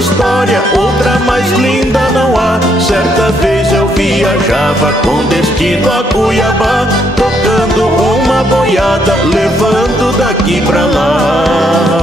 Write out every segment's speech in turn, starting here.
História, outra mais linda viajava com destino a Cuiabá, tocando uma boiada, levando daqui pra lá.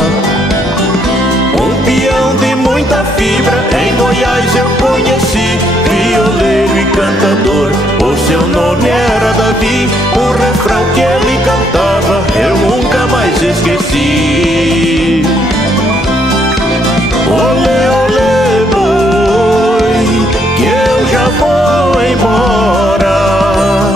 Um peão de muita fibra, em Goiás eu conheci, violeiro e cantador. O seu nome era Davi, um refrão que ele cantava, eu nunca mais esqueci.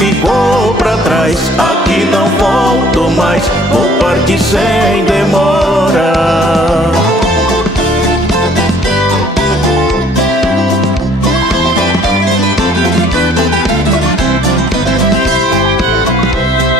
Ficou pra trás. Aqui não volto mais, vou partir sem demora.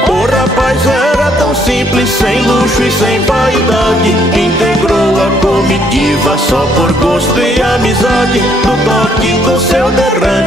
O rapaz era tão simples, sem luxo e sem vaidade. Integrou a comitiva só por gosto e amizade. Do toque do seu ecos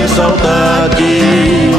de saudade.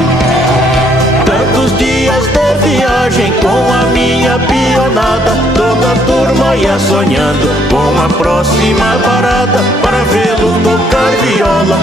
Tantos dias de viagem com a minha pionada Toda a turma ia sonhando com a próxima parada Para vê-lo tocar viola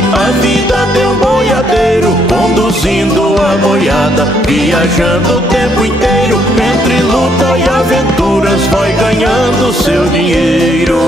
a vida de um boiadeiro Conduzindo a boiada, viajando o tempo inteiro Entre luta e aventuras vai ganhando seu dinheiro.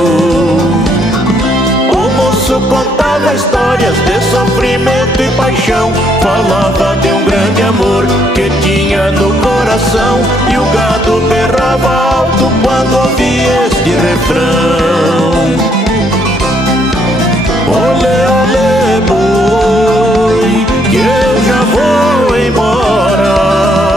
O moço contava histórias de sofrimento e paixão Falava de um grande amor que tinha no coração E o gado berrava alto quando ouvia este refrão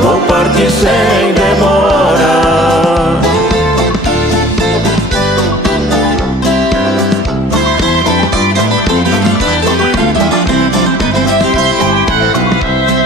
vou partir sem demora.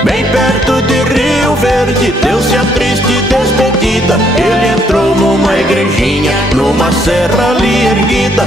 Bem perto de Rio Verde, deu-se a triste despedida. Ele entrou numa igrejinha, numa serra ali erguida,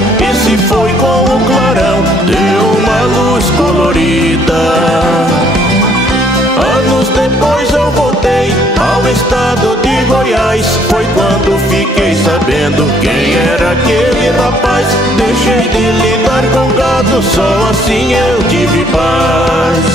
sabendo quem era aquele rapaz. Deixei de lidar com gado, só assim eu tive paz.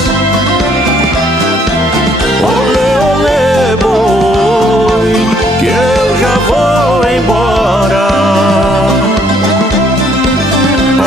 Olê, olê, boi, que eu já vou embora.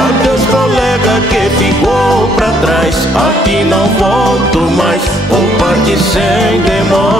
Adeus, colega que ficou pra trás. Aqui não volto mais, vou partir sem demora.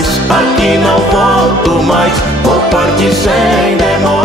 Trás. Aqui não volto mais, vou partir sem demora.